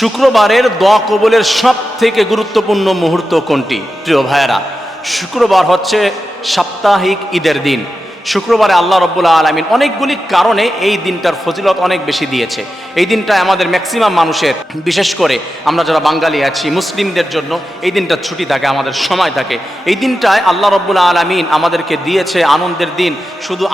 শুক্রবারের দোয়া কবলের সব থেকে গুরুত্বপূর্ণ মুহূর্ত কোনটি? প্রিয় ভাইয়েরা, শুক্রবার হচ্ছে সাপ্তাহিক ঈদের দিন। শুক্রবারে আল্লাহ রব্বুল্লাহ আলমিন অনেকগুলি কারণে এই দিনটার ফজিলত অনেক বেশি দিয়েছে। এই দিনটা আমাদের ম্যাক্সিমাম মানুষের, বিশেষ করে আমরা যারা বাঙালি আছি, মুসলিমদের জন্য এই দিনটা ছুটি থাকে, আমাদের সময় থাকে। এই দিনটায় আল্লাহ রব্বুল্লাহ আলমিন আমাদেরকে দিয়েছে আনন্দের দিন। শুধু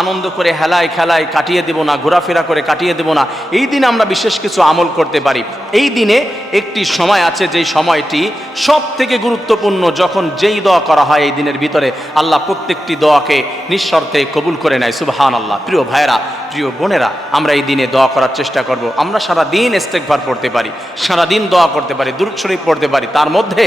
আনন্দ করে হেলায় খেলায় কাটিয়ে দেব না, ঘোরাফেরা করে কাটিয়ে দেব না। এই দিন আমরা বিশেষ কিছু আমল করতে পারি। এই দিনে একটি সময় আছে, যেই সময়টি সব থেকে গুরুত্বপূর্ণ, যখন যেই দোয়া করা হয় এই দিনের ভিতরে, আল্লাহ প্রত্যেকটি দোয়াকে নিঃশর্তে কবুল করে নেয় সুবহান আল্লাহ প্রিয় ভাইয়েরা, প্রিয় বোনেরা, আমরা এই দিনে দোয়া করার চেষ্টা করব। আমরা সারা দিন ইস্তেকবার পড়তে পারি সারা দিন দোয়া করতে পারি, দুরুদ শরীফ পড়তে পারি। তার মধ্যে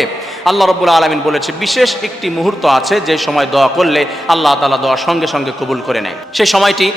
আল্লাহ রব্বুল আলমিন বলেছে, বিশেষ একটি মুহূর্ত আছে যে সময় দোয়া করলে আল্লাহ তালা দোয়া সঙ্গে সঙ্গে কবুল করে নেয়। সেই সময়টি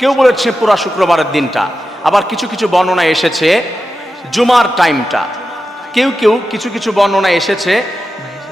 কেউ বলেছে পুরা শুক্রবারের দিনটা, আবার কিছু কিছু বর্ণনা এসেছে জুমার টাইমটা। কেউ কেউ কিছু কিছু বর্ণনা এসেছে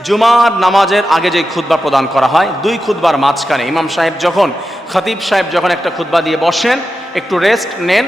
জুমার নামাজের আগে যে খুতবা প্রদান করা হয়, দুই খুতবার মাঝখানে। ইমাম সাহেব যখন, খতিব সাহেব যখন একটা খুতবা দিয়ে বসেন, একটু রেস্ট নেন,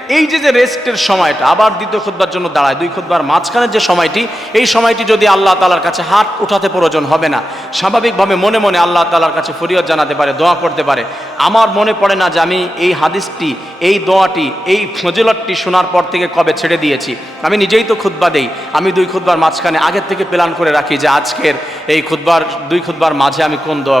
এই যে যে রেস্টের সময়টা, আবার দ্বিতীয় খুদ্বার জন্য দাঁড়ায়, দুই খুদ্বার মাঝখানে যে সময়টি, এই সময়টি যদি আল্লাহ তালার কাছে হাত উঠাতে প্রয়োজন হবে না, স্বাভাবিকভাবে মনে মনে আল্লাহ তালার কাছে ফরিয়ত জানাতে পারে, দোয়া করতে পারে। আমার মনে পড়ে না যে আমি এই হাদিসটি, এই দোয়াটি, এই ফজিলতটি শোনার পর থেকে কবে ছেড়ে দিয়েছি। আমি নিজেই তো খুতবা দেই। আমি দুই খুতবার মাঝখানে আগের থেকে প্ল্যান করে রাখি যে আজকের এই খুতবার, দুই খুতবার মাঝে আমি কোন দোয়া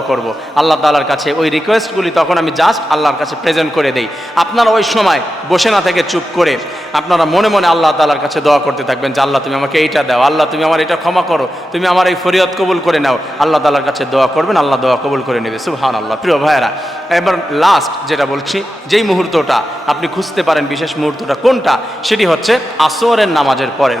করব। আল্লাহ তালার কাছে ওই রিকোয়েস্টগুলি তখন আমি জাস্ট আল্লাহর কাছে প্রেজেন্ট করে দেই। আপনারা ওই সময় বসে না থেকে চুপ করে আপনারা মনে মনে আল্লাহ তালার কাছে দোয়া করতে থাকবেন যে, আল্লাহ, তুমি আমাকে এইটা দাও। আল্লাহ, তুমি আমার এটা ক্ষমা করো। তুমি আমার এই ফরিয়াদ কবুল করে নাও। আল্লাহ তালার কাছে দোয়া করবেন, আল্লাহ দোয়া কবুল করে নেবে। সুবহান আল্লাহ প্রিয় ভাইয়েরা, এবার লাস্ট যেটা বলছি, যেই মুহূর্তটা আপনি খুঁজতে পারেন বিশেষ মুহূর্তটা কোনটা, সেটি হচ্ছে আসরের নামাজের পরের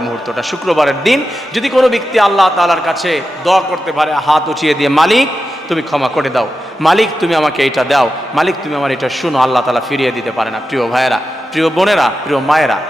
মুহূর্তটা, শুক্রবারের দিন। যদি কোনো ব্যক্তি আল্লাহ তালার কাছে দোয়া করতে পারে, হাত উঠিয়ে দিয়ে, মালিক, তুমি ক্ষমা করে দাও। মালিক, তুমি আমাকে এটা দাও। মালিক, তুমি আমার এটা শুনো। আল্লাহ তালা ফিরিয়ে দিতে পারে না প্রিয় ভাইয়েরা, প্রিয় বোনেরা, প্রিয় মায়েরা,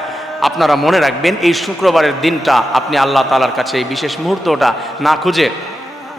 আপনারা মনে রাখবেন, এই শুক্রবারের দিনটা আপনি আল্লাহ তালার কাছে এই বিশেষ মুহূর্তটা না খুঁজে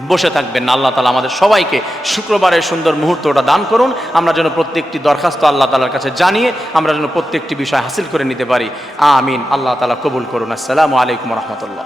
বসে থাকবেন না। আল্লাহ তালা আমাদের সবাইকে শুক্রবারের সুন্দর মুহূর্তটা দান করুন। আমরা যেন প্রত্যেকটি দরখাস্ত আল্লাহ তালার কাছে জানিয়ে আমরা যেন প্রত্যেকটি বিষয় হাসিল করে নিতে পারি। আমিন। আল্লাহ তালা কবুল করুন। আসসালামু আলাইকুম রহমতুল্লাহ।